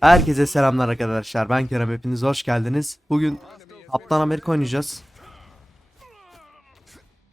Herkese selamlar arkadaşlar. Ben Kerem. Hepiniz hoş geldiniz. Bugün Kaptan Amerika oynayacağız.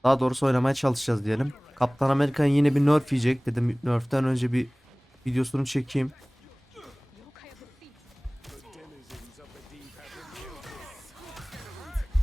Daha doğrusu oynamaya çalışacağız diyelim. Kaptan Amerika yine bir nerf yiyecek. Dedim nerf'ten önce bir videosunu çekeyim.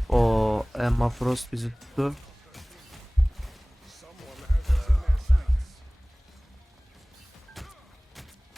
O Emma Frost bizi tuttu.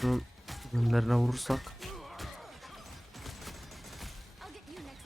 Bunun ürünlerine vurursak.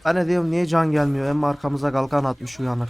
Ben ne diyorum niye can gelmiyor? Hem arkamıza kalkan atmış uyanık.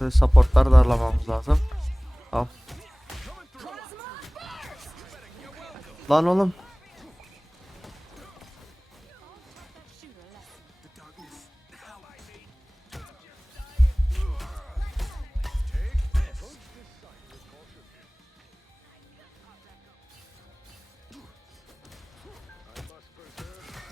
Böyle supportları darlamamız lazım. Tamam. Lan oğlum.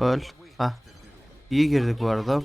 Öl. Heh. İyi girdik bu arada.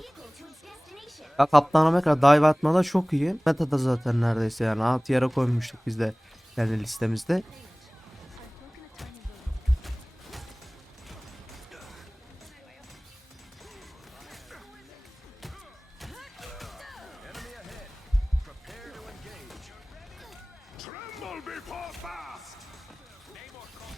Ya Kaptan Amerika dive atmada çok iyi. Meta'da zaten neredeyse yani alt yere koymuştuk biz de kendi listemizde.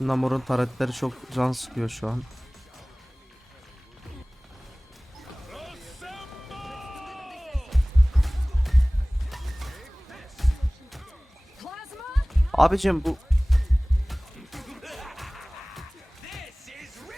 Namor'un taretleri çok can sıkıyor şu an. Abicim bu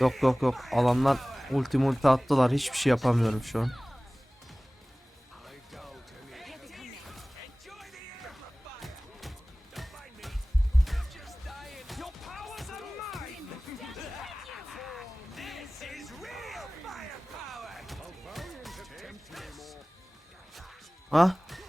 Yok yok yok alanlar ulti multi attılar hiçbir şey yapamıyorum şu an.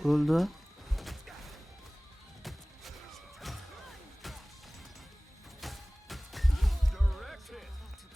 Öldü.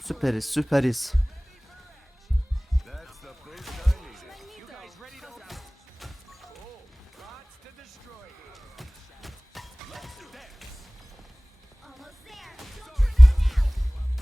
Süperiz süperiz.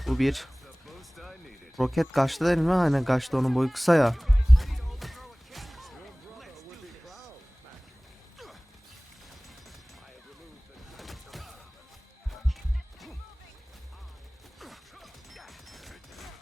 Bu bir. Roket kaçtı değil mi? Aynen kaçtı onun boyu kısa ya.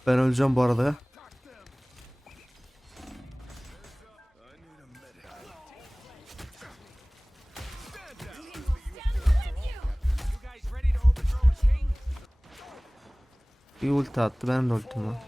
Ben öleceğim bu arada. Bir ulti attı benim de ultim var.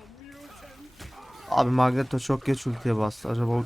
Abi Magneto çok geç ultiye bastı. Acaba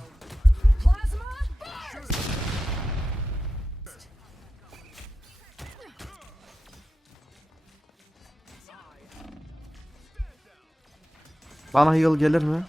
bana heal gelir mi?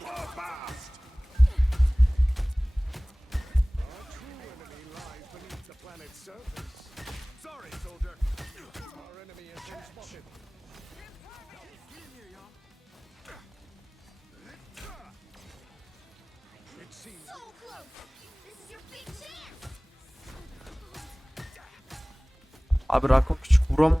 Abi Rakun küçük vuram.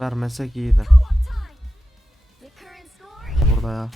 Vermesek iyiydi. Burada ya.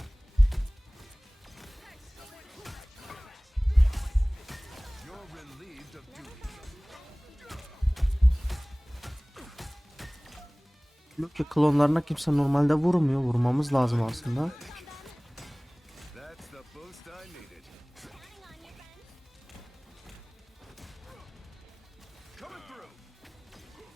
Yok ki klonlarına kimse normalde vurmuyor. Vurmamız lazım aslında.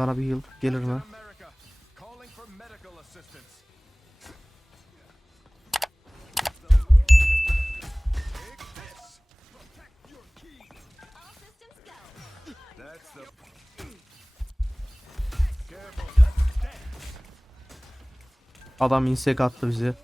Bana bir heal gelir mi? Adam insek attı bizi.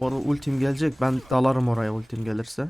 Orada ultim gelecek. Ben dalarım oraya ultim gelirse.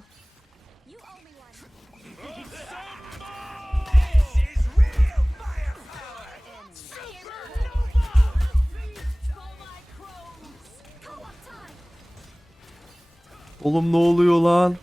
Oğlum ne oluyor lan?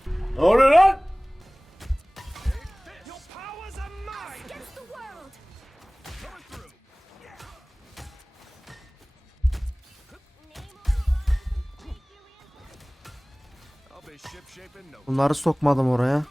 Shape in no Bunları sokmadım oraya.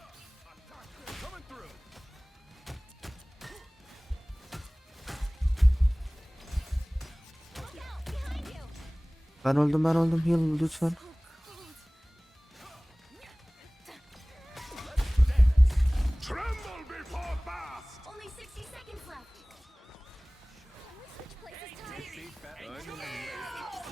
Ben öldüm ben öldüm heal lütfen.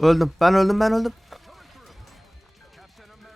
Öldüm. Ben öldüm ben öldüm.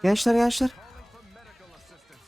Gençler gençler. Calling for medical assistance.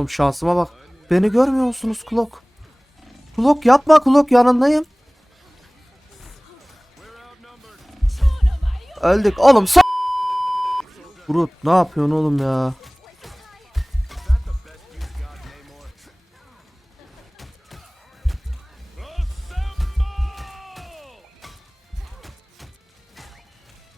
Oğlum şansıma bak. Beni görmüyor musunuz Klok? Klok yapma Klok yanındayım. Öldük oğlum Brut ne yapıyorsun oğlum ya?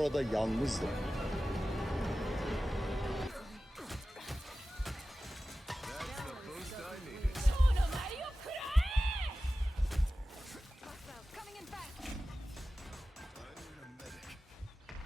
Orada yalnızdım.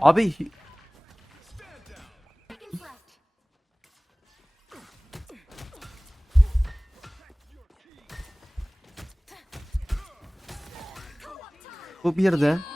Abi bu bir de.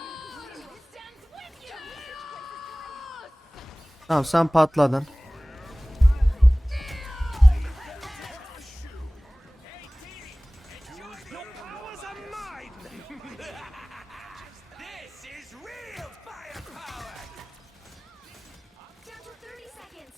To 30 seconds.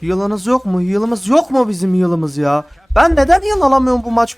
Heal'ınız yok mu? Heal'ımız yok mu bizim heal'ımız ya? Ben neden heal alamıyorum bu maç?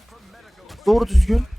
Doğru düzgün.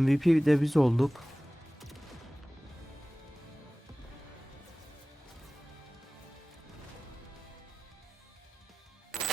MVP de biz olduk.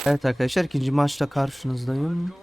Evet arkadaşlar ikinci maçta karşınızdayım.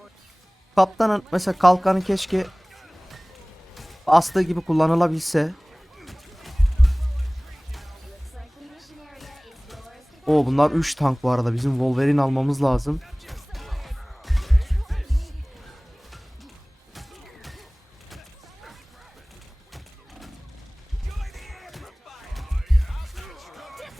Kaptanın mesela kalkanı keşke astığı gibi kullanılabilse. O bunlar 3 tank bu arada. Bizim Wolverine almamız lazım.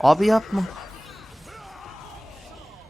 Abi yapma.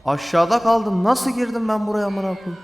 Aşağıda kaldım. Nasıl girdim ben buraya amına koyayım?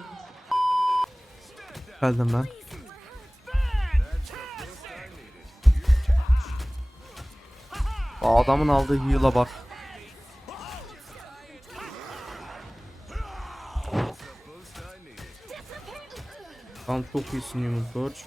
Geldim ben. Aa, Adamın aldığı heal'a bak. Tamam çok iyisin Yunus Doç.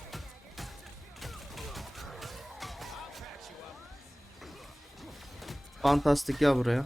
Fantastik ya buraya.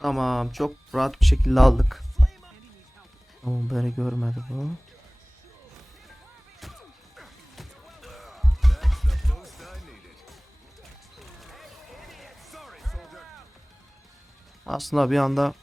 Tamam çok rahat bir şekilde aldık. Tamam beni görmedi bu. Aslında bir anda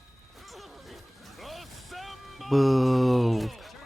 bu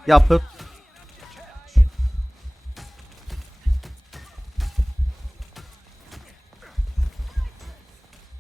yapıp.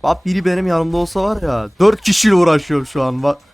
Bak biri benim yanımda olsa var ya 4 kişiyle uğraşıyorum şu an. Bak.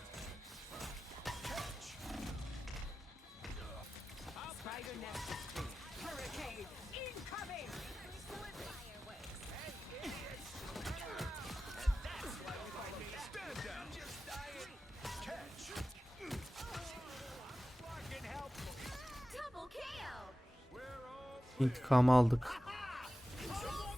A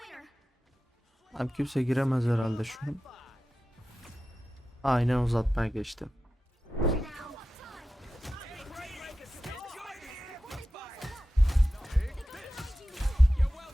winner. Abi kimse giremez herhalde şu an. Aynen uzatmaya geçtim.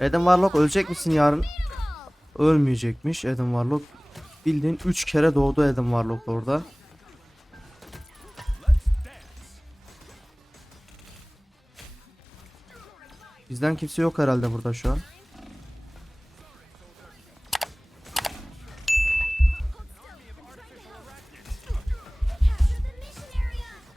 Adam Warlock ölecek misin yarın? Ölmeyecekmiş Adam Warlock. Bildiğin 3 kere doğdu Adam Warlock orada. Bizden kimse yok herhalde burada şu an.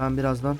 Ben birazdan.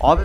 Abi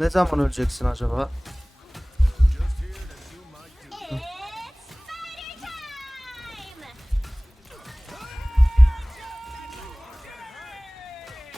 Ne zaman öleceksin acaba?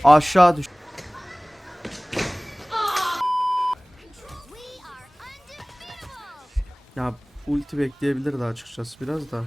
Aşağı düş. Ya ulti bekleyebilirdi açıkçası biraz da.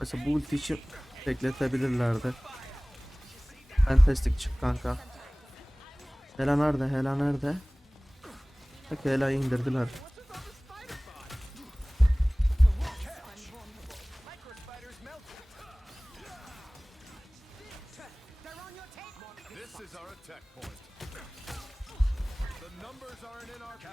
Mesela bu ulti için bekletebilirlerdi. Fantastic çık kanka. Hela nerede? Hela nerede? Bak Hela'yı indirdiler.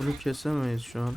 Bunu kesemeyiz şu an.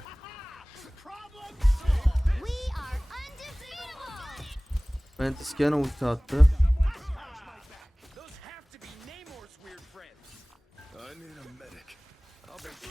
Mantis gene ulti attı.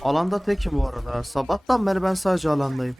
Alanda tekim bu arada. Sabahtan beri ben sadece alandayım.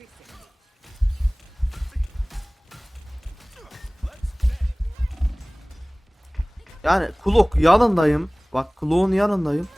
Yani Klok yanındayım. Bak Klok'un yanındayım.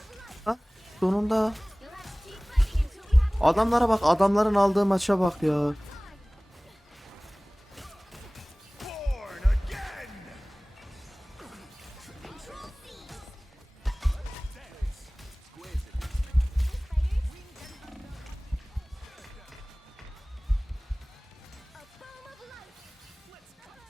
Ha sonunda adamlara bak adamların aldığı maça bak ya.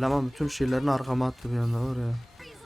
Eleman bütün şeylerini arkama attı bir anda oraya.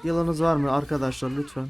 Yılınız var mı arkadaşlar lütfen.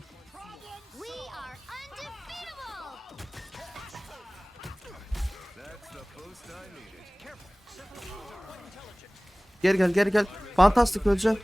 Gel gel gel gel. Fantastik öleceğim.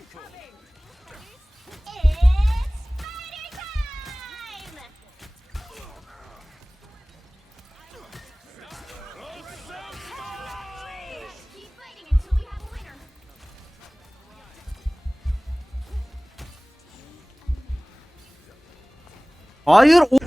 Hayır o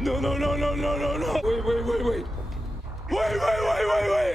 No, no, no, no, no, no, no. Wait, wait, wait, wait. Wait, wait, wait, wait, wait.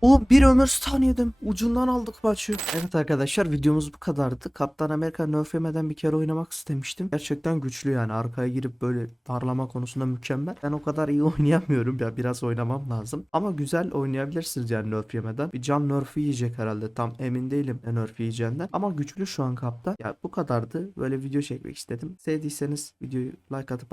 Oğlum bir ömür stun. Ucundan aldık maçı. Evet arkadaşlar videomuz bu kadardı. Kaptan Amerika nerf yemeden bir kere oynamak istemiştim. Gerçekten güçlü yani. Arkaya girip böyle darlama konusunda mükemmel. Ben o kadar iyi oynayamıyorum ya. Biraz oynamam lazım. Ama güzel oynayabilirsiniz yani nerf yemeden. Bir can nerf'ü yiyecek herhalde. Tam emin değilim ne nerf yiyeceğinden. Ama güçlü şu an kaptan. Ya bu kadardı. Böyle video çekmek istedim. Sevdiyseniz videoyu like atıp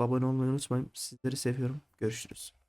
abone olmayı unutmayın. Sizleri seviyorum. Görüşürüz.